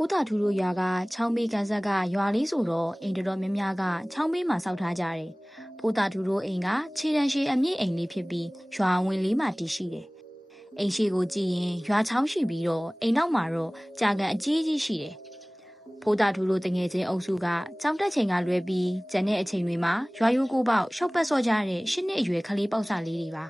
ဖိုးတာထူတို့ရွာကချောင်းမေးကန်ဆက်ကရွာလေးဆိုတော့အိမ်တော်တော်များများကချောင်းမေးမှာစောက်ထားကြတယ်။ဖိုးတာထူတို့အိမ်ကခြေတန်းရှိအမြင့်အိမ်လေးဖြစ်ပြီးရွာဝင်လေးမှာတည်ရှိတယ်။အိမ်ရှိကိုကြည့်ရင်ရွာချောင်းရှိပြီးတော့အိမ်နောက်မှာတော့ကြာကန်အကြီးကြီးရှိတယ်။ဖိုးတာထူတို့တငယ်ချင်းအုပ်စုကကြောင်တက်ချိန်ကလွဲပြီးကျန်တဲ့အချိန်တွေမှာရွာရိုးကိုပေါက်ရှောက်ပတ်စော့ကြတဲ့ရှစ်နှစ်အရွယ်ကလေးပေါက်စာလေးတွေပါ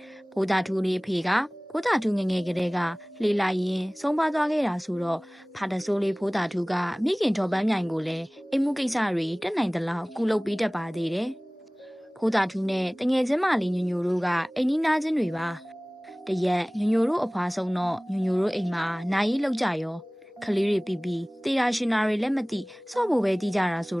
။ဖိုးတာထူလေးအဖေက ဖိုးတာထူငယ်ငယ်ကလေးကလှေလိုက်ရင်ဆုံးပါသွားခဲ့တာဆိုတော့ဖာတဆိုးလေးဖိုးတာထူကမိခင်တော်ပန်းမြိုင်ကိုလည်းအိမ်မှုကိစ္စတွေတက်နိုင်သလောက်ကုလုပ်ပေးတတ်ပါသေးတယ်။ဖိုးတာထူနဲ့တငယ်ချင်းမလေးညညိုတို့ကအိမ်နီးနားချင်းတွေပါ။တရက်ညညိုတို့အဖွာဆုံးတော့ညညိုတို့အိမ်မှာနိုင်ရီလောက်ကြရောကလေးတွေပြီးပြီးတေရာရှင်နာတွေလက်မသိစော့ဖို့ပဲတီးကြတာဆို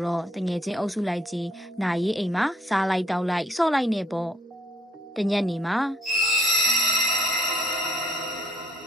တော့တငယ်ချင်းအုပ်စုလိုက်ကြီးနိုင်ရီအိမ်မှာစားလိုက်တောက်လိုက်စော့လိုက်နေပေါ့။တညက်နေမှာ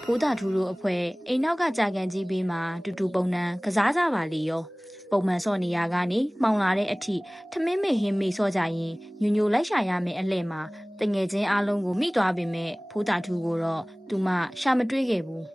ဖိုးတာထူတို့အဖွဲအိမ်နောက်ကကြာကန်ကြီးဘေးမှာတူတူပုံနှံကစားကြပါလေရောပုံမှန်စော့နေရကနေမှောင်လာတဲ့အထိထမင်းမေဟင်းမေစော့ကြရင်ညညိုလိုက်ရှာရမယ်အလှဲ့မှာတငယ်ချင်းအားလုံးကိုမိသွားပေမဲ့ဖိုးတာထူကိုတော့သူမရှာမတွေးခဲ့ဘူး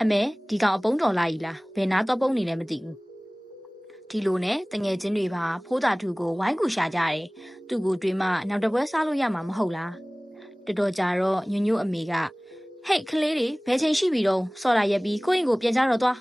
အမေဒီကောင်အပုံးတော်လာကြီးလားဘယ်နာတော့ပုံးနေလဲမသိဘူးဒီလိုနဲ့တငယ်ချင်းတွေပါဖိုးတာထူကိုဝိုင်းကူရှာကြတယ်သူ့ကိုတွေးမှနောက်တစ်ပွဲစားလို့ရမှာမဟုတ်လားတော်တော်ကြာတော့ညညို့အမေက ဟဲ့ကလေးတွေဘယ်ချိန်ရှိပြီတော့စော်လာရက်ပြီးကိုယ့်အိမ်ကိုပြန်ကြတော့သွား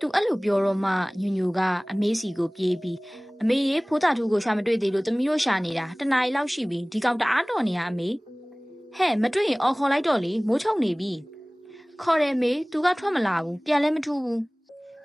သူအဲ့လိုပြောတော့မှညညိုကအမေးစီကိုပြေးပြီးအမေရေဖိုးတာထူကိုရှာမတွေ့သေးလို့တမီးတို့ရှာနေတာတနားရီလောက်ရှိပြီဒီကောင်တအားတော်နေရအမေဟဲ့မတွေ့ရင်အော်ခေါ်လိုက်တော့လေမိုးချုံနေပြီခေါ်တယ်မေသူကထွက်မလာဘူးပြန်လဲမထူးဘူး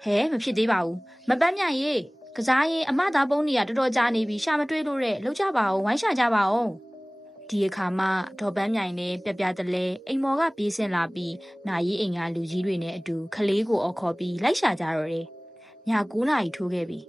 ဟဲ့မဖြစ်သေးပါဘူးမပန်းမြရေကစားရင်အမသားပုံးနေရတော်တော်ကြာနေပြီရှာမတွေ့လို့တဲ့လောက်ကြပါအောင်ဝိုင်းရှာကြပါအောင် ဒီအခါမှဒေါ်ပန်းမြိုင်နဲ့ပြပြတလဲအိမ်မော်ကပြေးဆင်းလာပြီးနာရီအိမ်ကလူကြီးတွေနဲ့အတူခလေးကိုအော်ခေါ်ပြီးလိုက်ရှာကြတော့တယ်။ည9နာရီထိုးခဲ့ပြီ။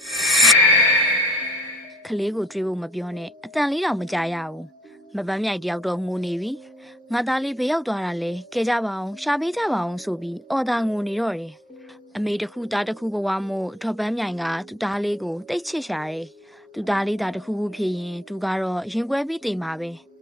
ခလေးကိုတွေးဖို့မပြောနဲ့အတန်လေးတောင်မကြရဘူး။မပန်းမြိုင်တယောက်တော့ငိုနေပြီ။ငါသားလေးဘေးရောက်သွားတာလဲကဲကြပါအောင်ရှာပေးကြပါအောင်ဆိုပြီးအော်တာငိုနေတော့တယ်။အမေတစ်ခုသားတစ်ခုဘဝမို့ဒေါ်ပန်းမြိုင်ကသူ့သားလေးကိုတိတ်ချစ်ရှာတယ်။သူသားလေးသားတစ်ခုခုဖြစ်ရင်သူကတော့ရင်ကွဲပြီးတည်မှာပဲ။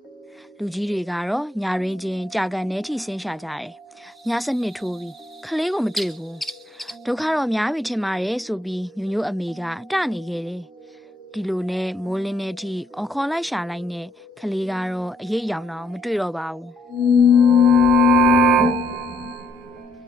လူကြီးတွေကတော့ညာရင်းချင်းကြာကန်ထဲထိဆင်းရှာကြတယ်။ညစနစ်ထိုးပြီးခလေးကိုမတွေ့ဘူး။ဒုက္ခတော့များပြီထင်ပါတယ်ဆိုပြီးညိုညိုအမေကတနေခဲ့တယ်။ဒီလိုနဲ့မိုးလင်းတဲ့အထိအော်ခေါ်လိုက်ရှာလိုက်နဲ့ခလေးကတော့အရေးရောင်တော့မတွေ့တော့ပါဘူး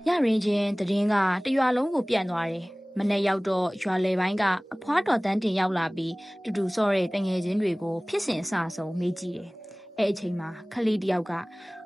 ။ရရင်ချင်းတည်င်းကတရွာလုံးကိုပြန့်သွားတယ်။မနေ့ရောက်တော့ရွာလေပိုင်းကအဖွားတော်တန်းတင်ရောက်လာပြီးတူတူဆော့တဲ့တငယ်ချင်းတွေကိုဖြစ်စဉ်အစဆုံးမေးကြည့်တယ်။ အဲ့အချိန်မှာခလေးတယောက်က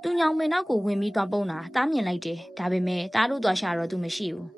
သူညောင်မင်းနောက်ကိုဝင်ပြီးသွားပုံးတာတားမြင်လိုက်တယ်ဒါပေမဲ့တားလို့သွားရှာတော့သူမရှိဘူး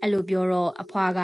အဲ့လိုပြောတော့အဖွားက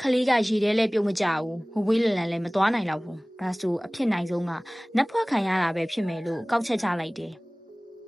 ခလေးကရေထဲလဲပြုံးမကြဘူးဟိုဝေးလန်လန်လဲမသွားနိုင်တော့ဘူးဒါဆိုအဖြစ်နိုင်ဆုံးကနတ်ဖွက်ခံရတာပဲဖြစ်မယ်လို့ကောက်ချက်ချလိုက်တယ်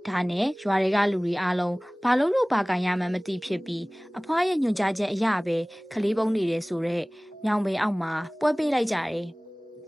ဒါနဲ့ရွာတွေကလူတွေအားလုံးဘာလို့လို့ဘာကန်ရမှန်းမသိဖြစ်ပြီးအဖွားရဲ့ညွှန်ကြားချက်အရပဲခလေးပုံးနေတယ်ဆိုတော့ညောင်ပင်အောက်မှာပွဲပေးလိုက်ကြတယ်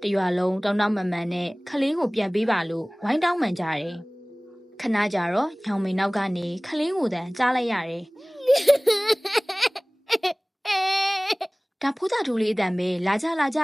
တရွာလုံးတောင်းတောင်းမှန်မှန်နဲ့ခလေးကိုပြန်ပေးပါလို့ဝိုင်းတောင်းမှန်ကြတယ်ခဏကြာတော့ညောင်မိန်နောက်ကနေခလေးကိုတန်းကြားလိုက်ရတယ်ဒါဖူးတာထူလေးအတန်ပဲလာကြလာကြ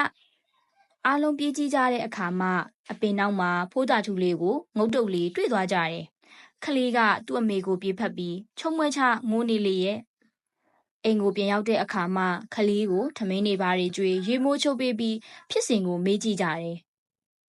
အားလုံးပြေးကြည့်ကြတဲ့အခါမှာအပင်နောက်မှာဖိုးတာထူလေးကိုငုတ်တုတ်လေးတွေ့သွားကြတယ်ခလေးကသူ့အမေကိုပြေးဖက်ပြီးချုံမွဲချငိုးနေလေရဲ့ အိမ်ကိုပြန်ရောက်တဲ့အခါမှာခလေးကိုထမင်းနေပါတွေကျွေးရေမိုးချုပ်ပေးပြီးဖြစ်စဉ်ကိုမေးကြည့်ကြတယ်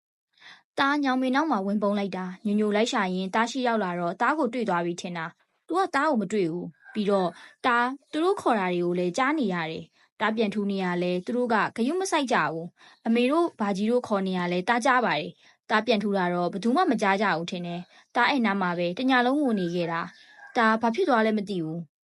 ။တားညောင်မင်းနောက်မှာဝင်ပုံလိုက်တာညညိုလိုက်ရှာရင်တားရှိရောက်လာတော့တားကိုတွေ့သွားပြီထင်တာ။ तू ကတားကိုမတွေ့ဘူး။ပြီးတော့တားသူတို့ခေါ်တာတွေကိုလည်းကြားနေရတယ်။တားပြန်ထူနေရလဲသူတို့ကဂယုမဆိုင်ကြဘူး။အမေတို့ဘာကြီးတို့ခေါ်နေရလဲတားကြားပါတယ်။တားပြန်ထူတာတော့ဘယ်သူမှမကြားကြဘူးထင်တယ်။တားအဲ့နားမှာပဲတညာလုံးငိုနေခဲ့တာ။တားဘာဖြစ်သွားလဲမသိဘူး။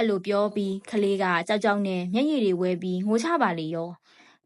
အဲ့လိုပြောပြီးခလေးကကြောက်ကြောက်နဲ့မျက်ရည်တွေဝဲပြီးငိုချပါလေရော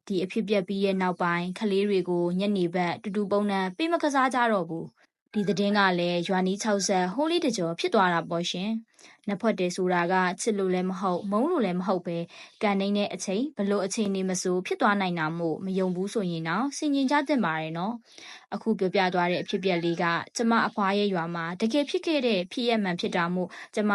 ဒီအဖြစ်ပြက်ပြီးရဲ့နောက်ပိုင်းခလေးတွေကိုညနေဘက်တူတူပုံနှံပေးမကစားကြတော့ဘူး ဒီသတင်းကလည်းရွာနီး60ဟိုးလေးတကြောဖြစ်သွားတာပေါ့ရှင်။နှစ်ဖက်တည်းဆိုတာကချစ်လို့လည်းမဟုတ်မုန်းလို့လည်းမဟုတ်ပဲကန်နေတဲ့အချိန်ဘလို့အချိန်နေမစိုးဖြစ်သွားနိုင်တာမို့မယုံဘူးဆိုရင်တော့စင်ကျင်ကြတင်ပါတယ်နော်။အခုပြောပြသွားတဲ့အဖြစ်ပြက်လေးကကျမအဖွားရဲ့ရွာမှာတကယ်ဖြစ်ခဲ့တဲ့ဖြစ်ရမှန်ဖြစ်တာမို့ကျမ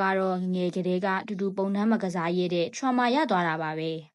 ကတော့ငငယ်ကလေးကတူတူပုံနှမ်းမကစားရတဲ့ trauma ရသွားတာပါပဲ။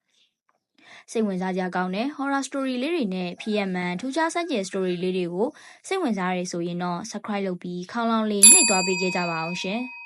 စိတ်ဝင်စားကြကောင်းတဲ့ horror story လေးတွေနဲ့ PMN ထူးခြားစမ်းကြယ် story လေးတွေကိုစိတ်ဝင်စားရဆိုရင်တော့ subscribe လုပ်ပြီးခေါင်းလောင်းလေးနှိပ်သွားပေးကြကြပါအောင်ရှင်။